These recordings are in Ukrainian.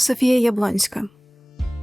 Софія Яблонська.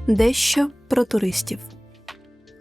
Дещо про туристів.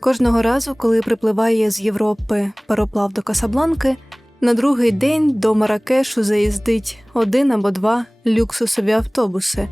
Кожного разу, коли припливає з Європи пароплав до Касабланки, на другий день до Маракешу заїздить один або два люксусові автобуси,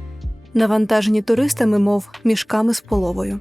навантажені туристами, мов мішками з половою.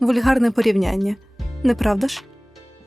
Вульгарне порівняння, не правда ж?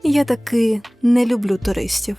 Я таки не люблю туристів.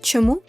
Чому?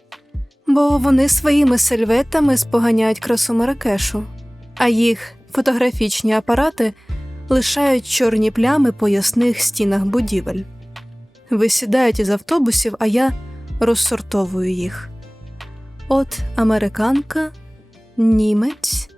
Бо вони своїми сельветами споганяють красу Маракешу, а їх фотографічні апарати лишають чорні плями по ясних стінах будівель. Висідають із автобусів, а я розсортовую їх. От американка, німець,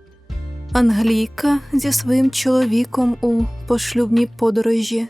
англійка зі своїм чоловіком у пошлюбній подорожі,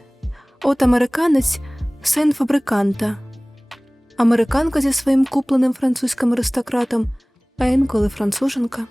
от американець син фабриканта, американка зі своїм купленим французьким аристократом, а інколи француженка.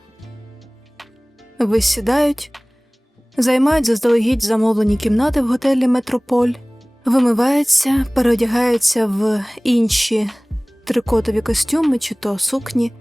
Висідають, займають заздалегідь замовлені кімнати в готелі Метрополь, вимиваються, переодягаються в інші трикотові костюми чи то сукні,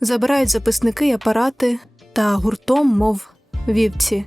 забирають записники й апарати та гуртом, мов вівці,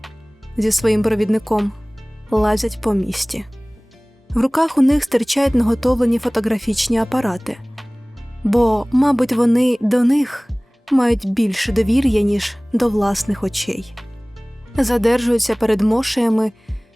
зі своїм провідником, лазять по місті. В руках у них стирчають наготовлені фотографічні апарати, бо, мабуть, вони до них мають більше довір'я, ніж до власних очей, задержуються перед мошеями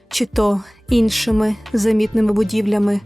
чи то іншими замітними будівлями,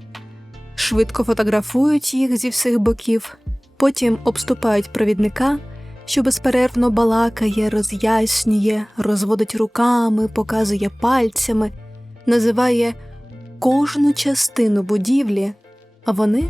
швидко фотографують їх зі всіх боків, потім обступають провідника, що безперервно балакає, роз'яснює, розводить руками, показує пальцями, називає кожну частину будівлі, а вони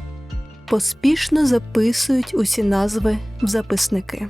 поспішно записують усі назви в записники.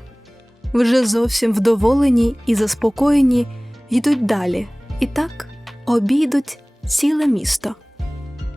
Вже зовсім вдоволені і заспокоєні йдуть далі, і так обійдуть ціле місто.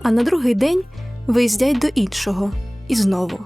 А на другий день виїздять до іншого і знову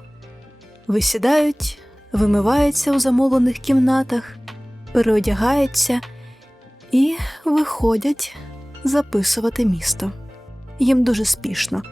висідають, вимиваються у замовлених кімнатах, переодягаються і виходять записувати місто. Їм дуже спішно,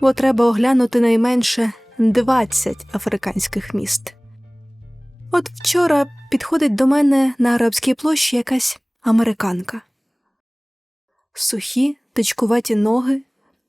бо треба оглянути найменше 20 африканських міст. От вчора підходить до мене на арабській площі якась американка. Сухі, тичкуваті ноги,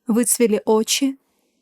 вицвілі очі,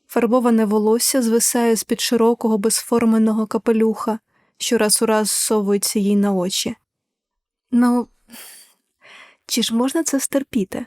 фарбоване волосся звисає з-під широкого безформеного капелюха, що раз у раз совується їй на очі. Ну, чи ж можна це стерпіти?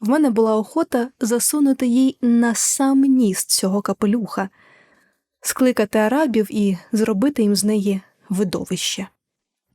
В мене була охота засунути їй на сам ніс цього капелюха, скликати арабів і зробити їм з неї видовище.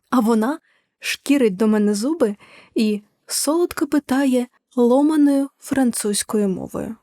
А вона шкірить до мене зуби і солодко питає ломаною французькою мовою.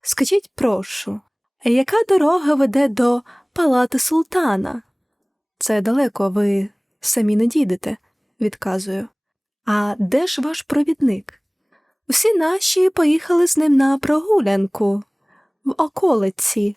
Скажіть, прошу, яка дорога веде до палати султана? Це далеко, ви самі не дійдете, відказую. А де ж ваш провідник? Всі наші поїхали з ним на прогулянку в околиці,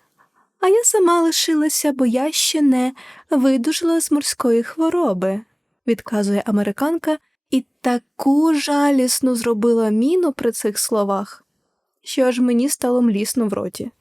а я сама лишилася, бо я ще не видужила з морської хвороби, відказує американка і таку жалісну зробила міну при цих словах, що аж мені стало млісно в роті.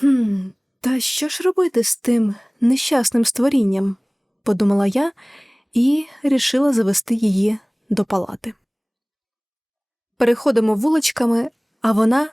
«Хм, Та що ж робити з тим нещасним створінням? подумала я і рішила завести її до палати. Переходимо вуличками, а вона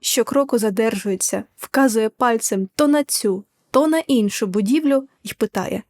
щокроку задержується, вказує пальцем то на цю, то на іншу будівлю і питає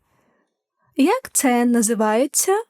Як це називається?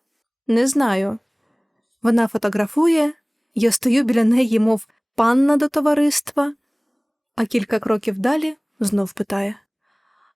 Не знаю. Вона фотографує, я стою біля неї, мов панна до товариства, а кілька кроків далі знов питає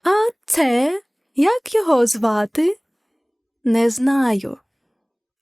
А це як його звати? Не знаю.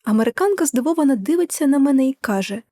Американка здивовано дивиться на мене і каже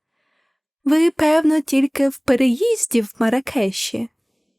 Ви, певно, тільки в переїзді в Маракеші?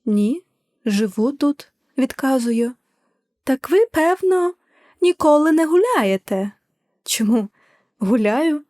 Ні, живу тут, відказую. Так ви, певно, ніколи не гуляєте. Чому? Гуляю?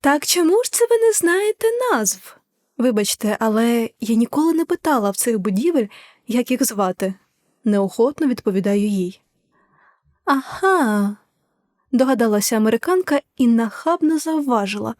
Так чому ж це ви не знаєте назв? Вибачте, але я ніколи не питала в цих будівель, як їх звати. Неохотно відповідаю їй. Ага, догадалася американка і нахабно завважила.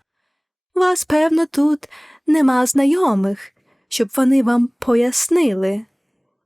Вас, певно, тут нема знайомих, щоб вони вам пояснили.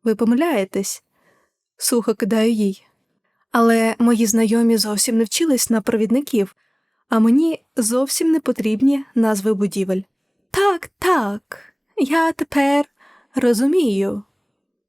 Ви помиляєтесь, сухо кидаю їй. Але мої знайомі зовсім не вчились на провідників, а мені зовсім не потрібні назви будівель. Так, так, я тепер розумію,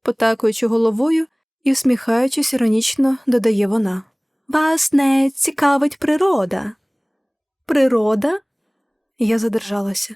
потакуючи головою і всміхаючись іронічно додає вона. Вас не цікавить природа. Природа? Я задержалася.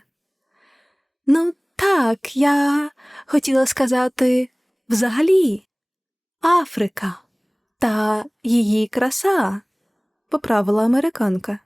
Ну, так, я хотіла сказати взагалі Африка та її краса, поправила американка.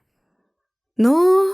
Ну,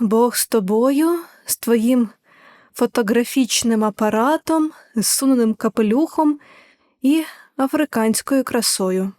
Бог з тобою, з твоїм фотографічним апаратом, з суненим капелюхом і африканською красою,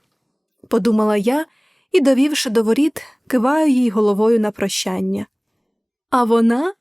подумала я і, довівши до воріт, киваю їй головою на прощання. А вона?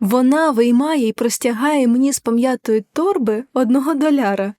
Вона виймає і простягає мені з пом'ятої торби одного доляра.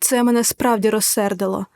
Це мене справді розсердило,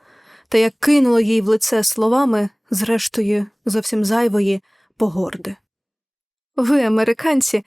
та я кинула їй в лице словами, зрештою, зовсім зайвої погорди. Ви, американці,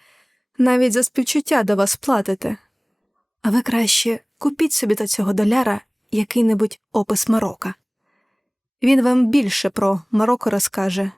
навіть за співчуття до вас платите. А ви краще купіть собі та цього доляра який-небудь опис Марока. Він вам більше про Марокко розкаже,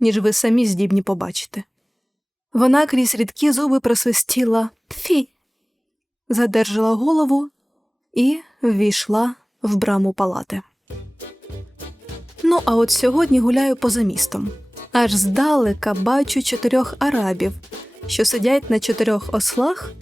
ніж ви самі здібні побачити. Вона крізь рідкі зуби просвистіла Фі, задержала голову і ввійшла в браму палати. Ну, а от сьогодні гуляю поза містом. Аж здалека бачу чотирьох арабів, що сидять на чотирьох ослах,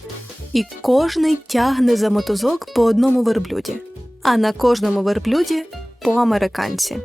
і кожний тягне за мотузок по одному верблюді, а на кожному верблюді по американці.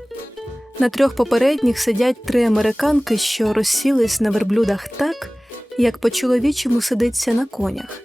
На трьох попередніх сидять три американки, що розсілись на верблюдах так, як по чоловічому сидиться на конях,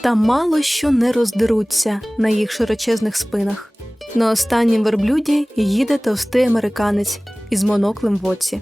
та мало що не роздеруться на їх широчезних спинах. На останнім верблюді їде товстий американець із моноклем в оці.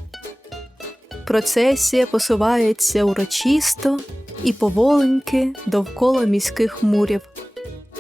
Процесія посувається урочисто і поволеньки довкола міських мурів,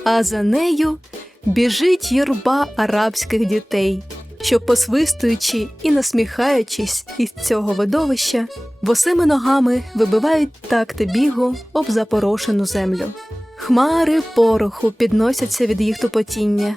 а за нею біжить юрба арабських дітей, що, посвистуючи і насміхаючись із цього видовища, босими ногами вибивають такти бігу об запорошену землю. Хмари пороху підносяться від їх тупотіння,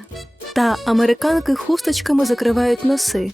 та американки хусточками закривають носи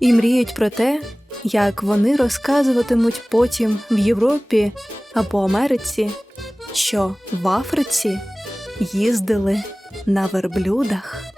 і мріють про те, як вони розказуватимуть потім в Європі або Америці, що в Африці їздили на верблюдах.